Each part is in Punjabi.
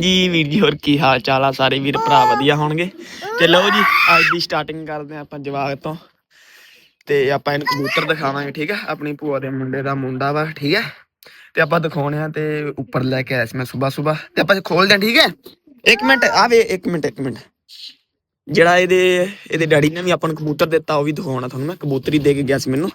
ਜੀ ਵੀਰ ਜੀ ਹੋਰ ਕੀ ਹਾਲ ਚਾਲ ਆ? ਸਾਰੇ ਵੀਰ ਭਰਾ ਵਧੀਆ ਹੋਣਗੇ? ਤੇ ਲਓ ਜੀ ਅੱਜ ਦੀ ਸਟਾਰਟਿੰਗ ਕਰਦੇ ਆ ਆਪਾਂ ਜਵਾਗ ਤੋਂ। ਤੇ ਆਪਾਂ ਇਹਨੂੰ ਕਬੂਤਰ ਦਿਖਾਵਾਂਗੇ ਠੀਕ ਹੈ ਆਪਣੀ ਭੂਆ ਦੇ ਮੁੰਡੇ ਦਾ ਮੁੰਡਾ ਵਾ ਠੀਕ ਹੈ ਤੇ ਆਪਾਂ ਦਿਖਾਉਣੇ ਆ ਤੇ ਉੱਪਰ ਲੈ ਕੇ ਆਇਆ ਸੀ ਮੈਂ ਸਵੇਰ ਸਵੇਰ। ਤੇ ਆਪਾਂ ਖੋਲਦੇ ਆ ਠੀਕ ਹੈ ਇੱਕ ਮਿੰਟ ਆਵੇ ਇੱਕ ਮਿੰਟ ਇੱਕ ਮਿੰਟ। ਜਿਹੜਾ ਇਹਦੇ ਇਹਦੇ ਡੈਡੀ ਨੇ ਵੀ ਆਪਾਂ ਨੂੰ ਕਬੂਤਰ ਦਿੱਤਾ ਉਹ ਵੀ ਦਿਖਾਉਣਾ ਤੁਹਾਨੂੰ ਮੈਂ। ਕਬੂਤਰੀ ਦੇ ਕੇ ਗਿਆ ਸੀ ਮੈਨੂੰ।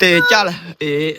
ਤੇ ਚੱਲ ਇਹ?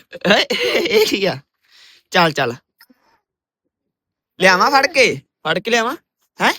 ਇਹ ਕੀ ਆ? ਚੱਲ ਚੱਲ। ਲਿਆਵਾਂ ਫੜ ਕੇ? ਫੜ ਕੇ ਲਿਆਵਾਂ? ਹੈ?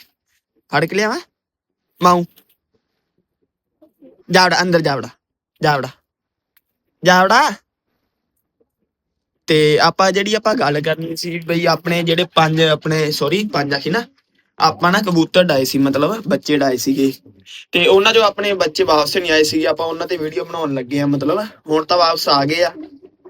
ਫੜ ਕੇ ਲਿਆਵਾਂ? ਮਾਉ ਜਾਵੜਾ ਅੰਦਰ ਜਾਵੜਾ ਜਾਵੜਾ ਜਾਵੜਾ। ਤੇ ਆਪਾਂ ਜਿਹੜੀ ਆਪਾਂ ਗੱਲ ਕਰਨੀ ਸੀ ਬਈ ਆਪਣੇ ਜਿਹੜੇ ਪੰਜ ਆਪਣੇ ਸੌਰੀ ਪੰਜ ਆਖੀ ਨਾ ਆਪਾਂ ਨਾ ਕਬੂਤਰ ਡਾਏ ਸੀ ਮਤਲਬ ਬੱਚੇ ਡਾਏ ਸੀਗੇ। ਤੇ ਉਹਨਾਂ ਜੋ ਆਪਣੇ ਬੱਚੇ ਵਾਪਸ ਨਹੀਂ ਆਏ ਸੀਗੇ ਆਪਾਂ ਉਹਨਾਂ ਤੇ ਵੀਡੀਓ ਬਣਾਉਣ ਲੱਗੇ ਆ ਮਤਲਬ ਹੁਣ ਤਾਂ ਵਾਪਸ ਆ ਗਏ ਆ।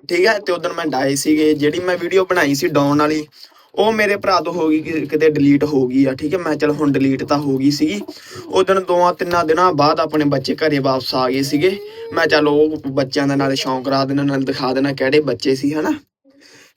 ਠੀਕ ਹੈ ਤੇ ਉਦੋਂ ਮੈਂ ਡਾਏ ਸੀਗੇ ਜਿਹੜੀ ਮੈਂ ਵੀਡੀਓ ਬਣਾਈ ਸੀ ਡਾਉਨ ਵਾਲੀ ਉਹ ਮੇਰੇ ਭਰਾ ਤੋਂ ਹੋ ਗਈ ਕਿਤੇ ਡਿਲੀਟ ਹੋ ਗਈ ਆ, ਠੀਕ ਹੈ? ਮੈਂ ਚਲ ਹੁਣ ਡਿਲੀਟ ਤਾਂ ਹੋ ਗਈ ਸੀਗੀ। ਉਹ ਦਿਨ ਦੋਆਂ ਤਿੰਨਾਂ ਦਿਨਾਂ ਬਾਅਦ ਆਪਣੇ ਬੱਚੇ ਘਰੇ ਵਾਪਸ ਆ ਗਏ ਸੀਗੇ। ਮੈਂ ਚਲ ਉਹ ਬੱਚਿਆਂ ਦੇ ਨਾਲ ਸ਼ੌਂਕ ਕਰਾ ਦੇਣਾ, ਨਾਲ ਦਿਖਾ ਦੇਣਾ ਕਿਹੜੇ ਬੱਚੇ ਸੀ, ਹਨਾ?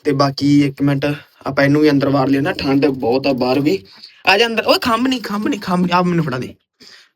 ਤੇ ਬਾਕੀ ਇੱਕ ਮਿੰਟ, ਆਪਾਂ ਇਹਨੂੰ ਵੀ ਅੰਦਰ ਵਾਰ ਲਿਓ ਨਾ ਠੰਡ ਬਹੁਤ ਆ ਬਾਹਰ ਵੀ। ਆ ਜਾ ਅੰਦਰ, ਓਏ ਖੰਭ ਨਹੀਂ ਖੰਭ ਨਹੀਂ ਖੰਭ ਆ ਮੈਨੂੰ ਫੜਾ ਦੇ।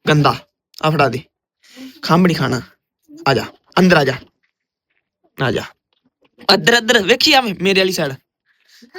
ਗੰਦਾ ਆ ਫੜਾ ਦੇ। ਖੰਭ ਨਹੀਂ ਖਾਣਾ। ਆ ਜਾ, ਅੰਦਰ ਆ ਜਾ। ਆ ਜਾ। ਅੰਦਰ ਅੰਦਰ ਵੇਖੀ ਆ ਮੇਰੇ ਵਾਲੀ ਸਾਈਡ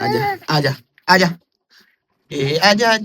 ਆ ਜਾ ਆ ਜਾ ਆ ਜਾ ਇਹ ਆ ਜਾ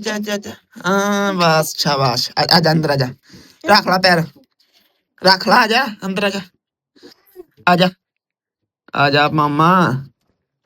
ਬਸ ਸ਼ਾਬਾਸ਼। ਆ ਆ ਜਾ ਅੰਦਰ ਆ ਜਾ ਰੱਖ ਲਾ ਪੈਰ। ਰੱਖ ਲਾ ਆ ਜਾ ਅੰਦਰ ਆ ਜਾ ਆ ਜਾ ਆ ਜਾ ਮਾਮਾ।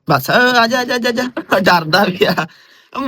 ਬਸ ਆ ਜਾ ਆ ਜਾ ਆ ਜਾ ਡਰਦਾ ਪਿਆ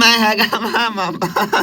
ਮੈਂ ਹੈਗਾ ਮਾ ਮਾਮਾ।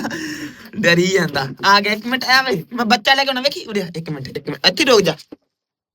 ਡਰੀ ਜਾਂਦਾ। ਆ ਗਿਆ ਇੱਕ ਮਿੰਟ ਆ ਵੇ ਮੈਂ ਬੱਚਾ ਲੈ ਕੇ ਆਉਣਾ ਵੇਖੀ। ਉਰੇ ਆ, ਇੱਕ ਮਿੰਟ ਇੱਕ ਮਿੰਟ। ਇੱਥੇ ਰੁਕ ਜਾ।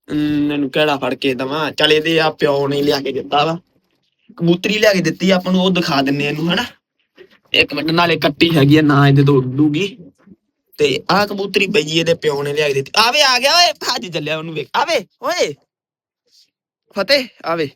ਅਮ, ਕਿਹੜਾ ਫੜ ਕੇ ਦਵਾਂ? ਚਲੇ ਦੇ ਆ ਪਿਓ ਨੇ ਲਿਆ ਕੇ ਦਿੱਤਾ ਵਾ। ਕਬੂਤਰੀ ਲਿਆ ਕੇ ਦਿੱਤੀ ਆਪਾਂ ਨੂੰ ਉਹ ਦਿਖਾ ਦਿੰਨੇ ਇਹਨੂੰ ਹਨਾ? ਇੱਕ ਮਿੰਟ ਨਾਲੇ ਕੱਟੀ ਹੈਗੀ ਆ ਨਾ ਇਹਦੇ ਤੋਂ ਉੱਡੂਗੀ। ਤੇ ਆਹ ਕਬੂਤਰੀ ਬਈ ਜੀ ਇਹਦੇ ਪਿਓ ਨੇ ਲਿਆ ਕੇ ਦਿੱਤੀ। ਆਵੇ ਆ ਗਿਆ ਓਏ ਭੱਜ ਚੱਲਿਆ ਉਹਨੂੰ ਵੇਖ। ਆਵੇ ਓਏ। ਫਤਿਹ ਆਵੇ।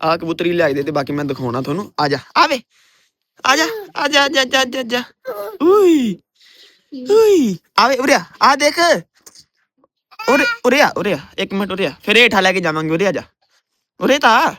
ਆਹ ਕਬੂਤਰੀ ਲਿਆ ਕੇ ਦਿੱਤੀ ਬਾਕੀ ਮੈਂ ਦਿਖਾਉਣਾ ਤੁਹਾਨੂੰ। ਆ ਜਾ ਆਵੇ। ਆ ਜਾ ਆ ਜਾ ਆ ਜਾ ਜਾ, ਜਾ। ਉਈ ਉਈ। ਆਵੇ ਉਰੇ ਆ ਦੇਖ। ਉਰੇ ਉਰੇ ਆ ਇੱਕ ਮਿੰਟ ਉਰੇ ਫਿਰ ਹੇਠਾਂ ਲੈ ਕੇ ਜਾਵਾਂਗੇ ਉਰੇ ਆ ਜਾ। ਉਰੇ ਤਾਂ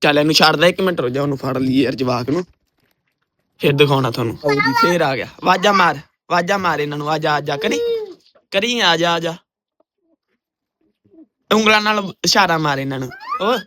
ਚੱਲ ਇਹਨੂੰ ਛੱਡ ਦੇ ਇੱਕ ਮਿੰਟ ਰੁਕ ਜਾ ਉਹਨੂੰ ਫੜ ਲਈ ਯਾਰ ਜਵਾਕ ਨੂੰ। ਫਿਰ ਦਿਖਾਉਣਾ ਤੁਹਾਨੂੰ। ਉਹ ਫੇਰ ਆ ਗਿਆ। ਵਾਜਾ ਮਾਰ ਵਾਜਾ ਮਾਰ ਇਹਨਾਂ ਨੂੰ। ਆ ਜਾ ਆ ਜਾ ਕਰੀ। ਕਰੀ ਆ ਜਾ ਆ ਜਾ। ਉਂਗਲਾਂ ਨਾਲ ਇਸ਼ਾਰਾ ਮਾਰ ਇਹਨਾਂ ਨੂੰ। ਓ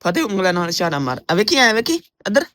ਫਤਿਹ ਉਂਗਲਾਂ ਨਾਲ ਇਸ਼ਾਰਾ ਮਾਰ। ਆ ਵੇਖੀ ਆ ਵੇਖੀ ਇੱਧਰ।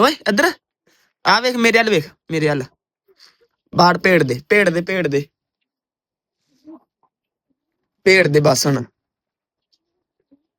ਓਏ ਇੱਧਰ। ਆ ਵੇਖ ਮੇਰੇ ਵੱਲ ਵੇਖ ਮੇਰੇ ਵੱਲ। ਬਾੜ ਪੇੜ ਦੇ ਪੇੜ ਦੇ ਪੇੜ ਦੇ। ਪੇੜ ਦੇ ਬਸ ਹੁਣ।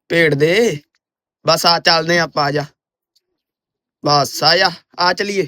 ਪੇੜ ਦੇ। ਬਸ ਆ ਚੱਲਦੇ ਆਂ ਆਪਾਂ ਆ ਜਾ। ਬਸ ਆ ਜਾ, ਆ ਚਲੀਏ।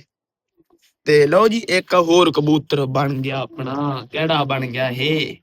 ਤੇ ਲਓ ਜੀ, ਇੱਕ ਹੋਰ ਕਬੂਤਰ ਬਣ ਗਿਆ ਆਪਣਾ। ਕਿਹੜਾ ਬਣ ਗਿਆ ਇਹ?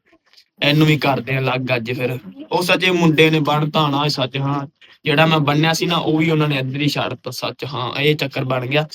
ਇਹਨੂੰ ਵੀ ਕਰਦੇ ਆ ਲੱਗ ਅੱਜ ਫਿਰ। ਉਹ ਸੱਚੇ ਮੁੰਡੇ ਨੇ ਬਣਤਾ ਨਾ ਸੱਚ, ਹਾਂ। ਜਿਹੜਾ ਮੈਂ ਬੰਨਿਆ ਸੀ ਨਾ, ਉਹ ਵੀ ਉਹਨਾਂ ਨੇ ਇੱਧਰ ਹੀ ਛੱਡਤਾ ਸੱਚ, ਹਾਂ। ਇਹ ਚੱਕਰ ਬਣ ਗਿਆ।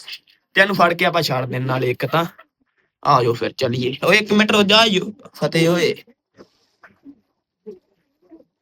ਤੇ ਇਹਨੂੰ ਫੜ ਕੇ ਆਪਾਂ ਛੱਡ ਦੇਣ ਨਾਲੇ ਇੱਕ ਤਾਂ। ਆ ਜਾਓ ਫਿਰ ਚਲੀਏ। ਓਏ, ਇੱਕ ਮਿੰਟ ਰੋ ਜਾਇਓ ਫਤਿਹ ਹੋਏ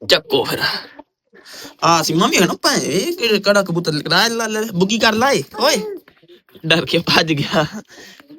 ਚੱਕੋ ਫਿਰ। ਆ ਸੀ ਮੰਮੀ ਹਣ ਪਾ ਕਿਹੜਾ ਕਿਹੜਾ ਕਬੂਤਰ ਲਿਖਦਾ ਲੈ ਬੁੱਗੀ ਕਰ ਲਾਏ, ਓਏ। ਡਰ ਕੇ ਭੱਜ ਗਿਆ।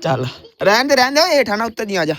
ਚੱਲ, ਰਹਿਣ ਦੇ ਰਹਿਣ ਦੇ ਓਏ ਹੇਠਾਂ ਉੱਤੇ ਦੀ ਆ ਜਾ।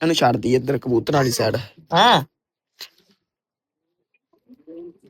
ਇਹਨੂੰ ਛੱਡ ਦੀ ਇੱਧਰ ਕਬੂਤਰ ਵਾਲੀ ਸਾਈਡ ਹਾਂ?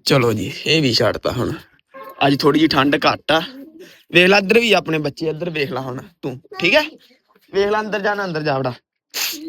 ਚਲੋ ਜੀ, ਇਹ ਵੀ ਛੱਡਤਾ ਹੁਣ। ਅੱਜ ਥੋੜੀ ਜੀ ਠੰਡ ਘੱਟ ਆ। ਵੇਖ ਲੈ, ਇੱਧਰ ਵੀ ਆਪਣੇ ਬੱਚੇ, ਇੱਧਰ ਵੇਖ ਲੈ ਹੁਣ ਤੂੰ, ਠੀਕ ਹੈ? ਵੇਖ ਲੈ, ਅੰਦਰ ਜਾਣਾ, ਅੰਦਰ ਜਾਵੜਾ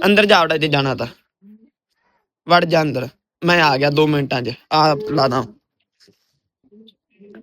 ਅੰਦਰ ਜਾਵੜਾ ਜੇ ਜਾਣਾ ਤਾਂ। ਵੜ ਜਾ ਅੰਦਰ। ਮੈਂ ਆ ਗਿਆ 2 ਮਿੰਟਾਂ 'ਚ ਆ ਲਾਦਾ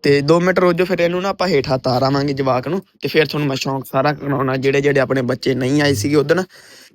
ਤੇ 2 ਮਿੰਟ ਰੋਜੋ ਫਿਰ ਇਹਨੂੰ ਨਾ ਆਪਾਂ ਹੇਠਾਂ ਤਾਰਾਵਾਂਗੇ ਜਵਾਕ ਨੂੰ, ਤੇ ਫਿਰ ਤੁਹਾਨੂੰ ਮੈਂ ਸ਼ੌਂਕ ਸਾਰਾ ਕਰਾਉਣਾ, ਜਿਹੜੇ ਜਿਹੜੇ ਆਪਣੇ ਬੱਚੇ ਨਹੀਂ ਆਏ ਸੀਗੇ ਉਦੋਂ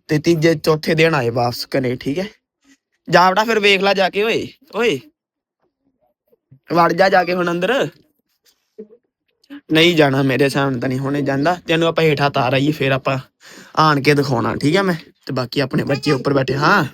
ਤੇ ਤੀਜੇ ਚੌਥੇ ਦਿਨ ਆਏ ਵਾਪਸ ਘਰੇ, ਠੀਕ ਹੈ। ਜਾਵੜਾ ਫਿਰ ਵੇਖ ਲੈ ਜਾ ਕੇ, ਓਏ ਓਏ। ਵੜ ਜਾ ਜਾ ਕੇ ਹੁਣ ਅੰਦਰ। ਨਹੀਂ ਜਾਣਾ ਮੇਰੇ ਸਾਹਮਣੇ ਤਾਂ ਨਹੀਂ, ਹੁਣੇ ਜਾਂਦਾ। ਤੈਨੂੰ ਆਪਾਂ ਹੇਠਾਂ ਤਾਰ ਆਈਏ ਫਿਰ ਆਪਾਂ ਆਣ ਕੇ ਦਿਖਾਉਣਾ, ਠੀਕ ਹੈ ਮੈਂ। ਤੇ ਬਾਕੀ ਆਪਣੇ ਬੱਚੇ ਉੱਪਰ ਬੈਠੇ, ਹਾਂ।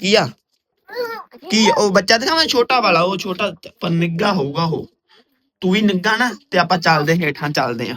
ਕੀ ਆ? ਕੀ ਉਹ ਬੱਚਾ ਦਿਖਾਵਾਂ, ਛੋਟਾ ਵਾਲਾ, ਉਹ ਛੋਟਾ ਪਰ ਨਿੱਗਾ ਹੋਊਗਾ ਉਹ। ਤੂੰ ਵੀ ਨਿੱਗਾ ਨਾ ਤੇ ਆਪਾਂ ਚੱਲਦੇ ਹੇਠਾਂ, ਚੱਲਦੇ ਆ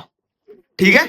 ਠੀਕ ਹੈ?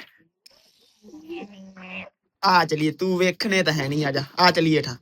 ਆ ਚਲੀਏ, ਤੂੰ ਵੇਖਣੇ ਤਾਂ ਹੈ ਨਹੀਂ, ਆ ਜਾ, ਆ ਚਲੀਏ ਹੇਠਾਂ।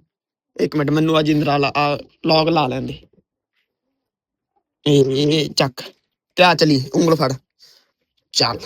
ਇੱਕ ਮਿੰਟ, ਮੈਨੂੰ ਅੱਜ ਲਾ ਲੌਗ ਲਾ ਲੈਂਦੇ। ਇਹ ਚੱਕ, ਤੇ ਆ ਚਲੀ ਉਂਗਲ ਫੜ। ਚੱਲ,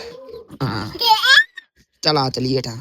ਹਾਂ। ਚੱਲ ਆ ਚਲੀਏ ਠਾ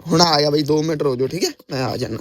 ਹੁਣ ਆ ਗਿਆ ਬਈ 2 ਮਿੰਟ ਰੋ ਜਾਓ, ਠੀਕ ਹੈ? ਮੈਂ ਆ ਜਾਣਾ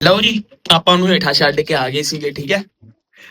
ਲਓ ਜੀ, ਆਪਾਂ ਨੂੰ ਹੇਠਾਂ ਛੱਡ ਕੇ ਆ ਗਏ ਸੀਗੇ, ਠੀਕ ਹੈ?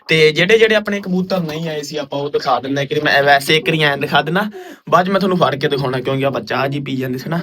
ਤੇ ਜਿਹੜੇ ਜਿਹੜੇ ਆਪਣੇ ਕਬੂਤਰ ਨਹੀਂ ਆਏ ਸੀ, ਆਪਾਂ ਉਹ ਦਿਖਾ ਦਿੰਦਾ ਕਿ ਮੈਂ ਵੈਸੇ ਇੱਕ ਰੀ ਐਂ ਦਿਖਾ ਦਿੰਦਾ। ਬਾਅਦ 'ਚ ਮੈਂ ਤੁਹਾਨੂੰ ਫੜ ਕੇ ਦਿਖਾਉਣਾ, ਕਿਉਂਕਿ ਆਪਾਂ ਚਾਹ ਜੀ ਪੀ ਜਾਂਦੇ ਸੀ ਨਾ।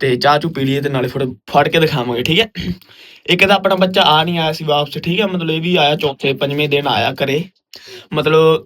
ਤੇ ਚਾਹ ਚੂ ਪੀ ਲਈਏ ਤੇ ਨਾਲੇ ਫੜ ਫੜ ਕੇ ਦਿਖਾਵਾਂਗੇ, ਠੀਕ ਹੈ? ਇੱਕ ਤਾਂ ਆਪਣਾ ਬੱਚਾ ਆ ਨਹੀਂ ਆਇਆ ਸੀ ਵਾਪਸ, ਠੀਕ ਹੈ? ਮਤਲਬ ਇਹ ਵੀ ਆਇਆ ਚੌਥੇ, ਪੰਜਵੇਂ ਦਿਨ ਆਇਆ ਕਰੇ ਮਤਲਬ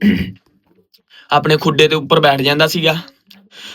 ਆਪਣੇ ਖੁੱਡੇ ਦੇ ਉੱਪਰ ਬੈਠ ਜਾਂਦਾ ਸੀਗਾ।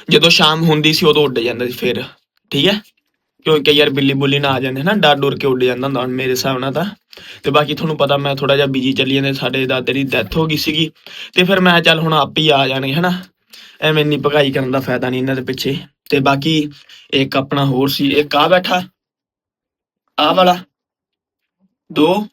ਜਦੋਂ ਸ਼ਾਮ ਹੁੰਦੀ ਸੀ, ਉਦੋਂ ਉੱਡ ਜਾਂਦਾ ਸੀ ਫਿਰ, ਠੀਕ ਹੈ? ਕਿਉਂਕਿ ਕਈ ਵਾਰ ਬਿੱਲੀ ਬੁੱਲੀ ਨਾ ਆ ਜਾਂਦੇ ਨਾ ਡਰ ਡੁਰ ਕੇ ਉੱਡ ਜਾਂਦਾ ਹੁੰਦਾ, ਹੁਣ ਮੇਰੇ ਹਿਸਾਬ ਨਾਲ ਤਾਂ। ਤੇ ਬਾਕੀ ਤੁਹਾਨੂੰ ਪਤਾ ਮੈਂ ਥੋੜਾ ਜਿਹਾ ਬਿਜ਼ੀ ਚੱਲੀ ਜਾਂਦੇ, ਸਾਡੇ ਦਾਦੇ ਦੀ ਡੈਥ ਹੋ ਗਈ ਸੀਗੀ। ਤੇ ਫਿਰ ਮੈਂ ਚੱਲ ਹੁਣ ਆਪ ਹੀ ਆ ਜਾਣਗੇ, ਹਨਾ? ਐਵੇਂ ਇੰਨੀ ਭਗਾਈ ਕਰਨ ਦਾ ਫਾਇਦਾ ਨਹੀਂ ਇਹਨਾਂ ਦੇ ਪਿੱਛੇ। ਤੇ ਬਾਕੀ ਇੱਕ ਆਪਣਾ ਹੋਰ ਸੀ, ਇੱਕ ਆ ਬੈਠਾ। ਆ ਵਾਲਾ। ਦੋ।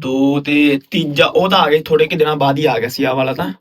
ਦੋ ਤੇ ਤੀਜਾ, ਉਹ ਤਾਂ ਆ ਗਿਆ ਥੋੜੇ ਕਿ ਦਿਨਾਂ ਬਾਅਦ ਹੀ ਆ ਗਿਆ ਸੀ, ਆ ਵਾਲਾ ਤਾਂ।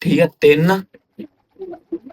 ਠੀਕ ਹੈ ਤਿੰਨ।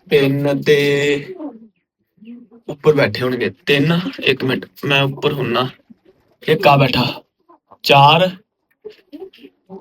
ਤਿੰਨ ਤੇ ਉੱਪਰ ਬੈਠੇ ਹੋਣਗੇ। ਤਿੰਨ, ਇੱਕ ਮਿੰਟ, ਮੈਂ ਉੱਪਰ ਹੁੰਨਾ। ਇੱਕ ਆ ਬੈਠਾ। ਚਾਰ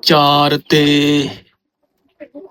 ਚਾਰ ਤੇ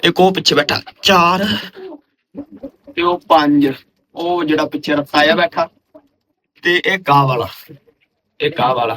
ਇੱਕ ਉਹ ਪਿੱਛੇ ਬੈਠਾ। ਚਾਰ ਤੇ ਉਹ ਪੰਜ। ਉਹ ਜਿਹੜਾ ਪਿੱਛੇ ਰਫਾਇਆ ਬੈਠਾ। ਤੇ ਇੱਕ ਆ ਵਾਲਾ। ਇੱਕ ਆ ਵਾਲਾ।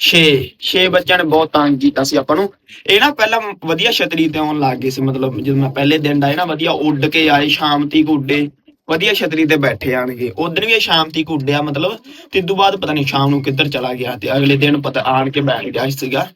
6 6 ਬੱਚਿਆਂ ਨੇ ਬਹੁਤ ਤੰਗ ਕੀਤਾ ਸੀ ਆਪਾਂ ਨੂੰ। ਇਹ ਨਾ ਪਹਿਲਾਂ ਵਧੀਆ ਛਤਰੀ ਤੇ ਆਉਣ ਲੱਗ ਗਏ ਸੀ। ਮਤਲਬ ਜਦੋਂ ਮੈਂ ਪਹਿਲੇ ਦਿਨ ਆਏ ਨਾ, ਵਧੀਆ ਉੱਡ ਕੇ ਆਏ, ਸ਼ਾਮ ਤੀਕ ਉੱਡੇ। ਵਧੀਆ ਛਤਰੀ ਤੇ ਬੈਠੇ ਆਣਗੇ। ਉਦੋਂ ਵੀ ਇਹ ਸ਼ਾਮ ਤੀਕ ਉੱਡਿਆ, ਮਤਲਬ ਤੇ ਇਦੋਂ ਬਾਅਦ ਪਤਾ ਨਹੀਂ ਸ਼ਾਮ ਨੂੰ ਕਿੱਧਰ ਚਲਾ ਗਿਆ ਤੇ ਅਗਲੇ ਦਿਨ ਪਤਾ ਆਣ ਕੇ ਬੈਠ ਗਿਆ ਸੀਗਾ,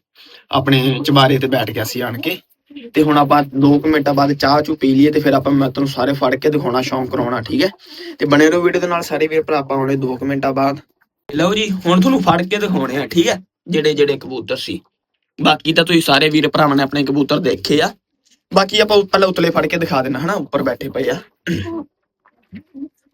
ਆਪਣੇ ਚਬਾਰੇ ਤੇ ਬੈਠ ਗਿਆ ਸੀ ਆਣ ਕੇ। ਤੇ ਹੁਣ ਆਪਾਂ 2 ਮਿੰਟਾਂ ਬਾਅਦ ਚਾਹ ਚੂ ਪੀ ਲਈਏ ਤੇ ਫਿਰ ਆਪਾਂ ਮੈਂ ਤੁਹਾਨੂੰ ਸਾਰੇ ਫੜ ਕੇ ਦਿਖਾਉਣਾ, ਸ਼ੌਂਕ ਕਰਾਉਣਾ, ਠੀਕ ਹੈ? ਤੇ ਬਣੇ ਰਹੋ ਵੀਡੀਓ ਦੇ ਨਾਲ ਸਾਰੇ ਵੀਰ ਭਰਾ, ਆਪਾਂ ਆਉਣੇ 2 ਮਿੰਟਾਂ ਬਾਅਦ। ਲਓ ਜੀ, ਹੁਣ ਤੁਹਾਨੂੰ ਫੜ ਕੇ ਦਿਖਾਉਣੇ ਆ, ਠੀਕ ਹੈ? ਜਿਹੜੇ ਜਿਹੜੇ ਕਬੂਤਰ ਸੀ। ਬਾਕੀ ਤਾਂ ਤੁਸੀਂ ਸਾਰੇ ਵੀਰ ਭਰਾਵਾਂ ਨੇ ਆਪਣੇ ਕਬੂਤਰ ਦੇਖੇ ਆ। ਬਾਕੀ ਆਪਾਂ ਪਹਿਲਾਂ ਉਤਲੇ ਫੜ ਕੇ ਦਿਖਾ ਦੇਣਾ, ਹਨਾ? ਉੱਪਰ ਬੈਠੇ ਪਏ ਆ।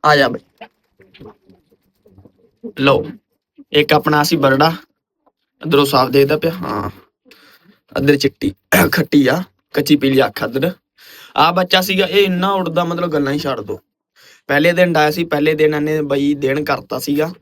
ਆ ਜਾ ਬਈ। ਲਓ, ਇੱਕ ਆਪਣਾ ਸੀ ਬਰੜਾ ਅੰਦਰੋਂ ਸਾਫ਼ ਦੇਖਦਾ ਪਿਆ, ਹਾਂ। ਅੰਦਰ ਚਿੱਟੀ, ਖੱਟੀ ਆ, ਕੱਚੀ ਪੀਲੀ ਅੱਖ ਅੰਦਰ ਆ ਬੱਚਾ ਸੀਗਾ, ਇਹ ਇੰਨਾ ਉੜਦਾ ਮਤਲਬ ਗੱਲਾਂ ਹੀ ਛੱਡ ਦੋ। ਪਹਿਲੇ ਦਿਨ ਡਾਇਆ ਸੀ, ਪਹਿਲੇ ਦਿਨ ਇਹਨੇ ਬਈ ਦਿਨ ਕਰਤਾ ਸੀਗਾ।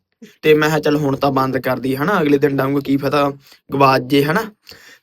ਤੇ ਮੈਂ ਕਿਹਾ ਚੱਲ ਹੁਣ ਤਾਂ ਬੰਦ ਕਰਦੀ ਹਨਾ? ਅਗਲੇ ਦਿਨ ਡਾਉਂਗਾ ਕੀ ਪਤਾ ਗਵਾਜ ਜੇ, ਹਨਾ?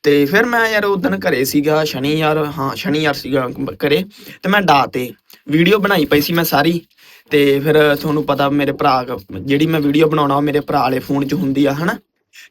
ਤੇ ਫਿਰ ਮੈਂ ਯਾਰ ਉਦੋਂ ਘਰੇ ਸੀਗਾ, ਸ਼ਨੀ ਯਾਰ, ਹਾਂ, ਸ਼ਨੀ ਯਾਰ ਸੀਗਾ ਘਰੇ, ਤੇ ਮੈਂ ਡਾ ਤੇ ਵੀਡੀਓ ਬਣਾਈ ਪਈ ਸੀ ਮੈਂ ਸਾਰੀ, ਤੇ ਫਿਰ ਤੁਹਾਨੂੰ ਪਤਾ ਮੇਰੇ ਭਰਾ ਜਿਹੜੀ ਮੈਂ ਵੀਡੀਓ ਬਣਾਉਣਾ ਉਹ ਮੇਰੇ ਭਰਾ ਵਾਲੇ ਫੋਨ 'ਚ ਹੁੰਦੀ ਆ, ਹਨਾ?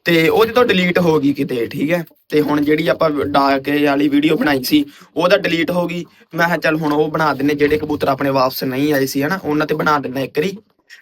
ਤੇ ਉਹ ਜਦੋਂ ਡਿਲੀਟ ਹੋ ਗਈ ਕਿਤੇ, ਠੀਕ ਹੈ? ਤੇ ਹੁਣ ਜਿਹੜੀ ਆਪਾਂ ਡਾ ਕੇ ਵਾਲੀ ਵੀਡੀਓ ਬਣਾਈ ਸੀ ਉਹਦਾ ਡਿਲੀਟ ਹੋ ਗਈ। ਮੈਂ ਕਿਹਾ ਚੱਲ ਹੁਣ ਉਹ ਬਣਾ ਦਿੰਨੇ, ਜਿਹੜੇ ਕਬੂਤਰ ਆਪਣੇ ਵਾਪਸ ਨਹੀਂ ਆਏ ਸੀ, ਹਨਾ? ਉਹਨਾਂ ਤੇ ਬਣਾ ਦਿੰਨੇ ਇੱਕ ਵਾਰੀ।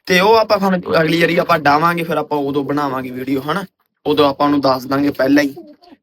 ਤੇ ਉਹ ਆਪਾਂ ਹੁਣ ਅਗਲੀ ਵਾਰੀ ਆਪਾਂ ਡਾਵਾਂਗੇ, ਫਿਰ ਆਪਾਂ ਉਦੋਂ ਬਣਾਵਾਂਗੇ ਵੀਡੀਓ ਹਨਾ? ਉਦੋਂ ਆਪਾਂ ਉਹਨੂੰ ਦੱਸ ਦਾਂਗੇ ਪਹਿਲਾਂ ਹੀ।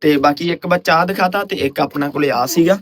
ਤੇ ਬਾਕੀ ਇੱਕ ਬੱਚਾ ਆ ਦਿਖਾਤਾ ਤੇ ਇੱਕ ਆਪਣਾ ਕੋਲੇ ਆ ਸੀਗਾ।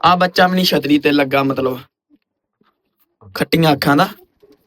ਆ ਬੱਚਾ ਵੀ ਨਹੀਂ ਛਤਰੀ ਤੇ ਲੱਗਾ ਮਤਲਬ ਖੱਟੀਆਂ ਅੱਖਾਂ ਦਾ।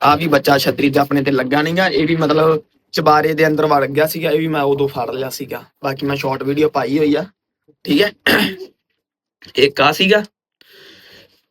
ਆ ਵੀ ਬੱਚਾ ਛਤਰੀ ਤੇ ਆਪਣੇ ਤੇ ਲੱਗਾ ਨਹੀਂਗਾ ਇਹ ਵੀ ਮਤਲਬ ਚਬਾਰੇ ਦੇ ਅੰਦਰ ਵੜ ਗਿਆ ਸੀਗਾ। ਇਹ ਵੀ ਮੈਂ ਉਦੋਂ ਫੜ ਲਿਆ ਸੀਗਾ। ਬਾਕੀ ਮੈਂ ਸ਼ਾਰਟ ਵੀਡੀਓ ਪਾਈ ਹੋਈ ਆ। ਠੀਕ ਹੈ। ਇੱਕ ਆ ਸੀਗਾ।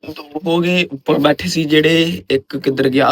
ਦੋ ਹੋ ਗਏ। ਉੱਪਰ ਬੈਠੇ ਸੀ ਜਿਹੜੇ ਇੱਕ ਕਿੱਧਰ ਗਿਆ।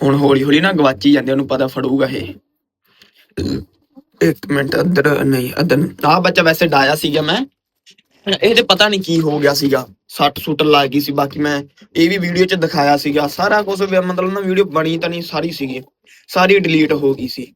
ਹੁਣ ਹੌਲੀ ਹੌਲੀ ਨਾ ਗਵਾਚੀ ਜਾਂਦੇ ਉਹਨੂੰ ਪਤਾ ਫੜੂਗਾ ਇਹ। ਇੱਕ ਮਿੰਟ ਅੰਦਰ, ਨਹੀਂ, ਅੰਦਰ। ਆ ਬੱਚਾ ਵੈਸੇ ਡਾਇਆ ਸੀਗਾ ਮੈਂ। ਇਹਦੇ ਪਤਾ ਨਹੀਂ ਕੀ ਹੋ ਗਿਆ ਸੀਗਾ। ਸੱਟ ਸੁੱਟ ਲੱਗ ਗਈ ਸੀ। ਬਾਕੀ ਮੈਂ ਇਹ ਵੀ ਵੀਡੀਓ 'ਚ ਦਿਖਾਇਆ ਸੀਗਾ। ਸਾਰਾ ਕੁਝ ਮਤਲਬ ਨਾ ਵੀਡੀਓ ਬਣੀ ਤਾਂ ਨਹੀਂ, ਸਾਰੀ ਸੀਗੀ। ਸਾਰੀ ਡਿਲੀਟ ਹੋ ਗਈ ਸੀ।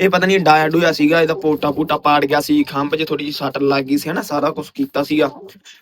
ਇਹ ਪਤਾ ਨਹੀਂ ਡਾਇਆ ਡੂਇਆ ਸੀਗਾ, ਇਹਦਾ ਪੋਟਾ ਪੂਟਾ ਪਾੜ ਗਿਆ ਸੀ, ਖੰਭ 'ਚ ਥੋੜੀ ਜਿਹੀ ਸੱਟ ਲੱਗ ਗਈ ਸੀ, ਹਨਾ, ਸਾਰਾ ਕੁਝ ਕੀਤਾ ਸੀਗਾ।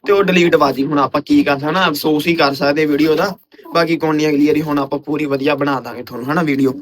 ਤੇ ਉਹ ਡਿਲੀਟ ਬਾਜੀ ਹੁਣ ਆਪਾਂ ਕੀ ਕਰ ਹਨਾ, ਅਫਸੋਸ ਹੀ ਕਰ ਸਕਦੇ ਵੀਡੀਓ ਦਾ। ਬਾਕੀ ਕੋਈ ਨਹੀਂ ਅਗਲੀ ਵਾਰੀ, ਹੁਣ ਆਪਾਂ ਪੂਰੀ ਵਧੀਆ ਬਣਾ ਦਾਂਗੇ ਤੁਹਾਨੂੰ, ਹਨਾ ਵੀਡੀਓ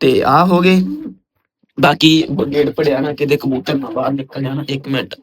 ਤੇ ਆ ਹੋ ਗਏ। ਬਾਕੀ ਗੇਟ ਪੜਿਆ ਨਾ, ਕਿਤੇ ਕਬੂਤਰ ਨਾ ਬਾਹਰ ਨਿਕਲ ਜਾਣਾ 1 ਮਿੰਟ।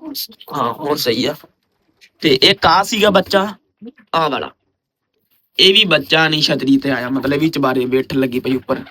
ਹਾਂ ਹੁਣ ਸਹੀ ਆ। ਤੇ ਇਹ ਆ ਸੀਗਾ ਬੱਚਾ? ਆ ਵਾਲਾ। ਇਹ ਵੀ ਬੱਚਾ ਨਹੀਂ ਛਤਰੀ ਤੇ ਆਇਆ, ਮਤਲਬ ਇਹ ਵੀ ਬੈਠ ਲੱਗੀ ਪਈ ਉੱਪਰ।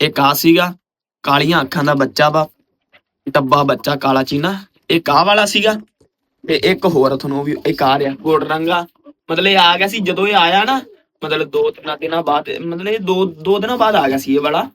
ਇਹ ਆ ਸੀਗਾ। ਕਾਲੀਆਂ ਅੱਖਾਂ ਦਾ ਬੱਚਾ ਵਾ। ਡੱਬਾ ਬੱਚਾ, ਕਾਲਾ ਚੀਨਾ। ਇਹ ਆ ਵਾਲਾ ਸੀਗਾ। ਤੇ ਇੱਕ ਹੋਰ ਤੁਹਾਨੂੰ ਉਹ ਵੀ ਇੱਕ ਆ ਰਿਹਾ, ਗੋੜ ਰੰਗਾ। ਮਤਲਬ ਇਹ ਆ ਗਿਆ ਸੀ, ਜਦੋਂ ਇਹ ਆਇਆ ਨਾ, ਮਤਲਬ ਦੋ ਤਿੰਨ ਦਿਨਾਂ ਬਾਅਦ, ਮਤਲਬ ਇਹ ਦੋ ਦੋ ਦਿਨਾਂ ਬਾਅਦ ਆ ਗਿਆ ਸੀ ਇਹ ਵਾਲਾ।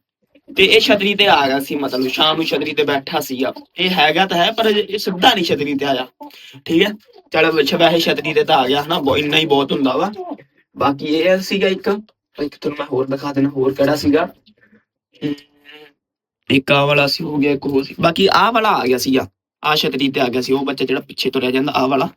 ਤੇ ਇਹ ਛਤਰੀ ਤੇ ਆ ਗਿਆ ਸੀ, ਮਤਲਬ ਸ਼ਾਮ ਨੂੰ ਛਤਰੀ ਤੇ ਬੈਠਾ ਸੀਗਾ। ਇਹ ਹੈਗਾ ਤਾਂ ਹੈ, ਪਰ ਇਹ ਸਿੱਧਾ ਨਹੀਂ ਛਤਰੀ ਤੇ ਆਇਆ। ਠੀਕ ਹੈ? ਚਲ ਵੈਸੇ ਵੈਸੇ ਛਤਰੀ ਤੇ ਤਾਂ ਆ ਗਿਆ, ਹਨਾ? ਇੰਨਾ ਹੀ ਬਹੁਤ ਹੁੰਦਾ ਵਾ। ਬਾਕੀ ਇਹ ਸੀਗਾ ਇੱਕ। ਇੱਕ ਤੁਹਾਨੂੰ ਮੈਂ ਹੋਰ ਦਿਖਾ ਦੇਣਾ ਹੋਰ ਕਿਹੜਾ ਸੀਗਾ? ਇੱਕ ਆ ਵਾਲਾ ਸੀ, ਹੋ ਗਿਆ ਇੱਕ ਹੋਰ ਸੀ। ਬਾਕੀ ਆਹ ਵਾਲਾ ਆ ਗਿਆ ਸੀਗਾ। ਆ ਛਤਰੀ ਤੇ ਆ ਗਿਆ ਸੀ, ਉਹ ਬੱਚਾ ਜਿਹੜਾ ਪਿੱਛੇ ਤੁਰਿਆ ਜਾਂਦਾ, ਆਹ ਵਾਲਾ।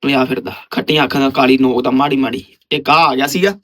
ਤੁਰਿਆ ਫਿਰਦਾ। ਖੱਟੀਆਂ ਅੱਖਾਂ ਦਾ ਕਾਲੀ ਨੋਕ ਦਾ ਮਾੜੀ ਮਾੜੀ ਇੱਕ ਆ ਆ ਗਿਆ ਸੀਗਾ।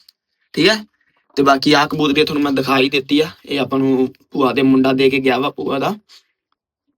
ਠੀਕ ਹੈ? ਤੇ ਬਾਕੀ ਆ ਕਬੂਤਰੀ ਤੁਹਾਨੂੰ ਮੈਂ ਦਿਖਾਈ ਦਿੱਤੀ ਆ। ਇਹ ਆਪਾਂ ਨੂੰ ਭੂਆ ਦੇ ਮੁੰਡਾ ਦੇ ਕੇ ਗਿਆ ਵਾ, ਭੂਆ ਦਾ।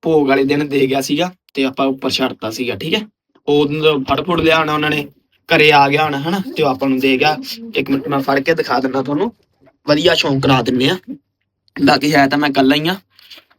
ਭੋਗ ਵਾਲੇ ਦਿਨ ਦੇ ਗਿਆ ਸੀਗਾ ਤੇ ਆਪਾਂ ਉੱਪਰ ਛੱਡਤਾ ਸੀਗਾ, ਠੀਕ ਹੈ? ਉਹ ਫੜ ਫੁੜ ਲਿਆ ਹੋਣਾ ਉਹਨਾਂ ਨੇ, ਘਰੇ ਆ ਗਿਆ ਹੋਣਾ, ਹਨਾ? ਤੇ ਉਹ ਆਪਾਂ ਨੂੰ ਦੇ ਗਿਆ। ਇੱਕ ਮਿੰਟ ਮੈਂ ਫੜ ਕੇ ਦਿਖਾ ਦਿੰਦਾ ਤੁਹਾਨੂੰ। ਵਧੀਆ ਸ਼ੌਂਕ ਕਰਾ ਦਿੰਨੇ ਆ। ਬਾਕੀ ਹੈ ਤਾਂ ਮੈਂ ਇਕੱਲਾ ਹੀ ਆ।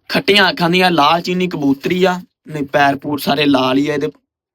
ਖੱਟੀਆਂ ਅੱਖਾਂ ਦੀਆਂ ਲਾਲ ਚੀਨੀ ਕਬੂਤਰੀ ਆ। ਨਹੀਂ, ਪੈਰ ਪੂਰ ਸਾਰੇ ਲਾਲ ਹੀ ਆ ਇਹਦੇ।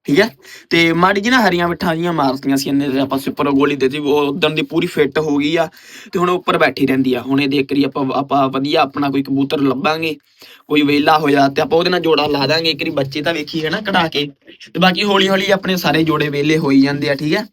ਠੀਕ ਹੈ? ਤੇ ਮਾੜੀ ਜੀ ਨਾ ਹਰੀਆਂ ਮਿੱਠਾਂ ਜੀਆਂ ਮਾਰਤੀਆਂ ਸੀ ਇਹਨੇ ਤੇ ਆਪਾਂ ਸੁਪਰ ਗੋਲੀ ਦਿੱਤੀ, ਉਹ ਉਦੋਂ ਦੀ ਪੂਰੀ ਫਿੱਟ ਹੋ ਗਈ ਆ ਤੇ ਹੁਣ ਉੱਪਰ ਬੈਠੀ ਰਹਿੰਦੀ ਆ। ਹੁਣ ਇਹਦੇ ਇੱਕ ਵਾਰੀ ਆਪਾਂ ਆਪਾਂ ਵਧੀਆ ਆਪਣਾ ਕੋਈ ਕਬੂਤਰ ਲੱਭਾਂਗੇ, ਕੋਈ ਵੇਲਾ ਹੋਇਆ ਤੇ ਆਪਾਂ ਉਹਦੇ ਨਾਲ ਜੋੜਾ ਲਾ ਦਾਂਗੇ। ਇੱਕ ਵਾਰੀ ਬੱਚੇ ਤਾਂ ਵੇਖੀ ਹੈ ਨਾ ਕਢਾ ਕੇ। ਤੇ ਬਾਕੀ ਹੌਲੀ ਹੌਲੀ ਆਪਣੇ ਸਾਰੇ ਜੋੜੇ ਵੇਲੇ ਹੋਈ ਜਾਂਦੇ ਆ, ਠੀਕ ਹੈ?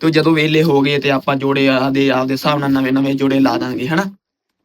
ਤੇ ਜਦੋਂ ਵੇਲੇ ਹੋ ਗਏ ਤੇ ਆਪਾਂ ਜੋੜੇ ਆਦੇ ਆਪਦੇ ਹਿਸਾਬ ਨਾਲ ਨਵੇਂ ਨਵੇਂ ਜੋੜੇ ਲਾ ਦਾਂਗੇ ਹਨਾ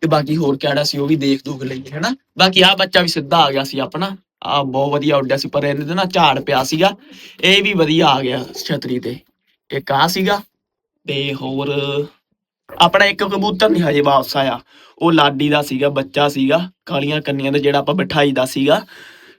ਤੇ ਬਾਕੀ ਹੋਰ ਕਿਹੜਾ ਸੀ ਉਹ ਵੀ ਦੇਖ ਦੂਖ ਲਈਏ ਹਨਾ ਬਾਕੀ ਆ ਬੱਚਾ ਵੀ ਸਿੱਧਾ ਆ ਗਿਆ ਸੀ ਆਪਣਾ। ਆ ਬਹੁਤ ਵਧੀਆ ਉੱਡਿਆ ਸੀ, ਪਰ ਇਹਦੇ ਤੇ ਨਾ ਝਾੜ ਪਿਆ ਸੀਗਾ। ਇਹ ਵੀ ਵਧੀਆ ਆ ਗਿਆ ਛਤਰੀ ਤੇ। ਇੱਕ ਆ ਸੀਗਾ ਤੇ ਹੋਰ ਆਪਣਾ ਇੱਕ ਕਬੂਤਰ ਨਹੀਂ ਹਜੇ ਵਾਪਸ ਆਇਆ। ਉਹ ਲਾਡੀ ਦਾ ਸੀਗਾ, ਬੱਚਾ ਸੀਗਾ, ਕਾਲੀਆਂ ਕੰਨੀਆਂ ਦਾ ਜਿਹੜਾ ਆਪਾਂ ਬਿਠਾਈ ਦਾ ਸੀਗਾ।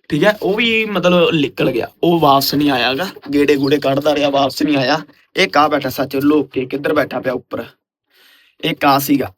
ਠੀਕ ਹੈ, ਉਹ ਵੀ ਮਤਲਬ ਨਿਕਲ ਗਿਆ। ਉਹ ਵਾਪਸ ਨਹੀਂ ਆਇਆਗਾ ਗੇੜੇ ਗੂੜੇ ਕੱਢਦਾ ਰਿਹਾ, ਵਾਪਸ ਨਹੀਂ ਆਇਆ। ਇਹ ਕਾ ਬੈਠਾ ਸੱਚ, ਲੋਕ ਕੇ ਕਿੱਧਰ ਬੈਠਾ ਪਿਆ ਉੱਪਰ। ਇਹ ਕਾ ਸੀਗਾ।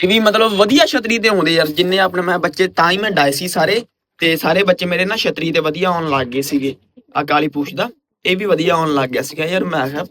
ਇਹ ਵੀ ਮਤਲਬ ਵਧੀਆ ਛਤਰੀ ਤੇ ਆਉਂਦੇ ਯਾਰ, ਜਿੰਨੇ ਆਪਣੇ ਮੈਂ ਬੱਚੇ ਤਾਂ ਹੀ ਮੈਂ ਡਾਏ ਸੀ ਸਾਰੇ, ਤੇ ਸਾਰੇ ਬੱਚੇ ਮੇਰੇ ਨਾ ਛਤਰੀ ਤੇ ਵਧੀਆ ਆਉਣ ਲੱਗ ਗਏ ਸੀਗੇ। ਆ ਕਾਲੀ ਪੂਛ ਦਾ, ਇਹ ਵੀ ਵਧੀਆ ਆਉਣ ਲੱਗ ਗਿਆ ਸੀਗਾ ਯਾਰ, ਮੈਂ ਕਿਹਾ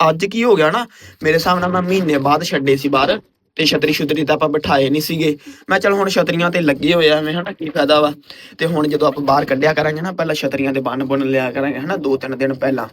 ਅੱਜ ਕੀ ਹੋ ਗਿਆ ਨਾ, ਮੇਰੇ ਹਿਸਾਬ ਨਾਲ ਮੈਂ ਮਹੀਨੇ ਬਾਅਦ ਛੱਡੇ ਸੀ ਬਾਹਰ। ਤੇ ਛਤਰੀ ਛੁਤਰੀ ਤਾਂ ਆਪਾਂ ਬਿਠਾਏ ਨਹੀਂ ਸੀਗੇ। ਮੈਂ ਚਲ ਹੁਣ ਛਤਰੀਆਂ ਤੇ ਲੱਗੇ ਹੋਏ ਆ, ਐਵੇਂ ਹਨਾ ਕੀ ਫਾਇਦਾ ਵਾ। ਤੇ ਹੁਣ ਜਦੋਂ ਆਪਾਂ ਬਾਹਰ ਕੱਢਿਆ ਕਰਾਂਗੇ ਨਾ, ਪਹਿਲਾਂ ਛਤਰੀਆਂ ਦੇ ਬੰਨ ਬੁੰਨ ਲਿਆ ਕਰਾਂਗੇ ਹਨਾ, ਦੋ ਤਿੰਨ ਦਿਨ ਪਹਿਲਾਂ।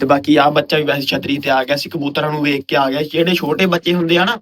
ਤੇ ਬਾਕੀ ਆ ਬੱਚਾ ਵੀ ਵੈਸੇ ਛਤਰੀ ਤੇ ਆ ਗਿਆ ਸੀ, ਕਬੂਤਰਾਂ ਨੂੰ ਵੇਖ ਕੇ ਆ ਗਿਆ ਜਿਹੜੇ ਛੋਟੇ ਬੱਚੇ ਹੁੰਦੇ ਆ ਨਾ,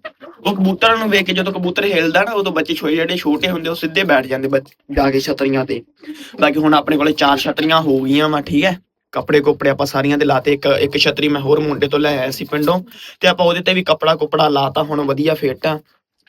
ਉਹ ਕਬੂਤਰਾਂ ਨੂੰ ਵੇਖ ਕੇ ਜਦੋਂ ਕਬੂਤਰ ਹਿਲਦਾ ਨਾ, ਉਦੋਂ ਬੱਚੇ ਛੋਟੇ ਜਿਹੜੇ ਛੋਟੇ ਹੁੰਦੇ ਉਹ ਸਿੱਧੇ ਬੈਠ ਜਾਂਦੇ ਬੱਚ- ਜਾ ਕੇ ਛਤਰੀਆਂ ਤੇ। ਬਾਕੀ ਹੁਣ ਆਪਣੇ ਕੋਲੇ ਚਾਰ ਛਤਰੀਆਂ ਹੋ ਗਈਆਂ ਵਾ, ਠੀਕ ਹੈ। ਕੱਪੜੇ ਕੁਪੜੇ ਆਪਾਂ ਸਾਰੀਆਂ ਦੇ ਲਾਤੇ, ਇੱਕ ਇੱਕ ਛਤਰੀ ਮੈਂ ਹੋਰ ਮੁੰਡੇ ਤੋਂ ਲੈ ਆਇਆ ਸੀ ਪਿੰਡੋਂ, ਤੇ ਆਪਾਂ ਉਹਦੇ ਤੇ ਵੀ ਕੱਪੜਾ ਕੁਪੜਾ ਲਾਤਾ, ਹੁਣ ਵਧੀਆ ਫਿੱਟ ਆ।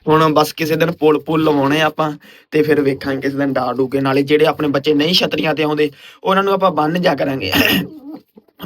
ਹੁਣ ਬਸ ਕਿਸੇ ਦਿਨ ਪੁਲ ਪੁਲ ਲਵਾਉਣੇ ਆ ਆਪਾਂ, ਤੇ ਫਿਰ ਵੇਖਾਂਗੇ ਕਿਸੇ ਦਿਨ ਡਾ ਡੂਗੇ। ਨਾਲੇ ਜਿਹੜੇ ਆਪਣੇ ਬੱਚੇ ਨਹੀਂ ਛਤਰੀਆਂ ਤੇ ਆਉਂਦੇ, ਉਹਨਾਂ ਨੂੰ ਆਪਾਂ ਬੰਨ ਜਾ ਕਰਾਂਗੇ।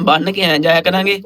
ਬੰਨ ਕੇ ਐ ਜਾਇਆ ਕਰਾਂਗੇ।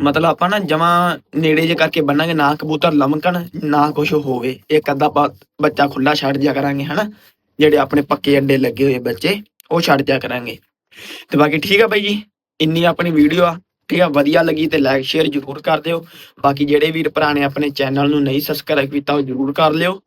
ਮਤਲਬ ਆਪਾਂ ਨਾ ਜਮਾ ਨੇੜੇ ਜੇ ਕਰਕੇ ਬੰਨਾਂਗੇ, ਨਾ ਕਬੂਤਰ ਲਮਕਣ, ਨਾ ਕੁਝ ਹੋਵੇ। ਇੱਕ ਅੱਧਾ ਆਪਾਂ ਬੱਚਾ ਖੁੱਲਾ ਛੱਡ ਜਾ ਕਰਾਂਗੇ, ਹਨਾ? ਜਿਹੜੇ ਆਪਣੇ ਪੱਕੇ ਅੱਡੇ ਲੱਗੇ ਹੋਏ ਬੱਚੇ, ਉਹ ਛੱਡ ਜਾ ਕਰਾਂਗੇ। ਤੇ ਬਾਕੀ ਠੀਕ ਆ ਬਾਈ ਜੀ? ਇੰਨੀ ਆਪਣੀ ਵੀਡੀਓ ਆ ਠੀਕ ਆ ਵਧੀਆ ਲੱਗੀ ਤੇ ਲਾਈਕ ਸ਼ੇਅਰ ਜ਼ਰੂਰ ਕਰ ਦਿਓ। ਬਾਕੀ ਜਿਹੜੇ ਵੀਰ ਭਰਾ ਨੇ ਆਪਣੇ ਚੈਨਲ ਨੂੰ ਨਹੀਂ ਸਬਸਕ੍ਰਾਈਬ ਕੀਤਾ, ਉਹ ਜ਼ਰੂਰ ਕਰ ਲਿਓ।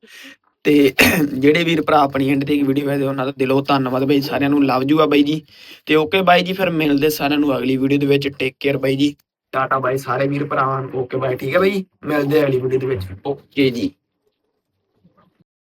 ਤੇ ਜਿਹੜੇ ਵੀਰ ਭਰਾ ਆਪਣੀ ਐਂਡ ਤੇ ਇੱਕ ਵੀਡੀਓ ਵੇਖਦੇ, ਉਹਨਾਂ ਦਾ ਦਿਲੋਂ ਧੰਨਵਾਦ ਬਾਈ, ਸਾਰਿਆਂ ਨੂੰ ਲਵ ਜੂਗਾ ਬਾਈ ਜੀ। ਤੇ ਓਕੇ ਬਾਈ ਜੀ, ਫਿਰ ਮਿਲਦੇ ਸਾਰਿਆਂ ਨੂੰ ਅਗਲੀ ਵੀਡੀਓ ਦੇ ਵਿੱਚ। ਟੇਕ ਕੇਅਰ ਬਾਈ ਜੀ। ਟਾਟਾ ਬਾਈ ਸਾਰੇ ਵੀਰ ਭਰਾਵਾਂ ਨੂੰ। ਓਕੇ ਬਾਈ ਠੀਕ ਹੈ ਬਾਈ? ਮਿਲਦੇ ਅਗਲੀ ਵੀਡੀਓ ਦੇ ਵਿੱਚ। ਓਕੇ ਜੀ।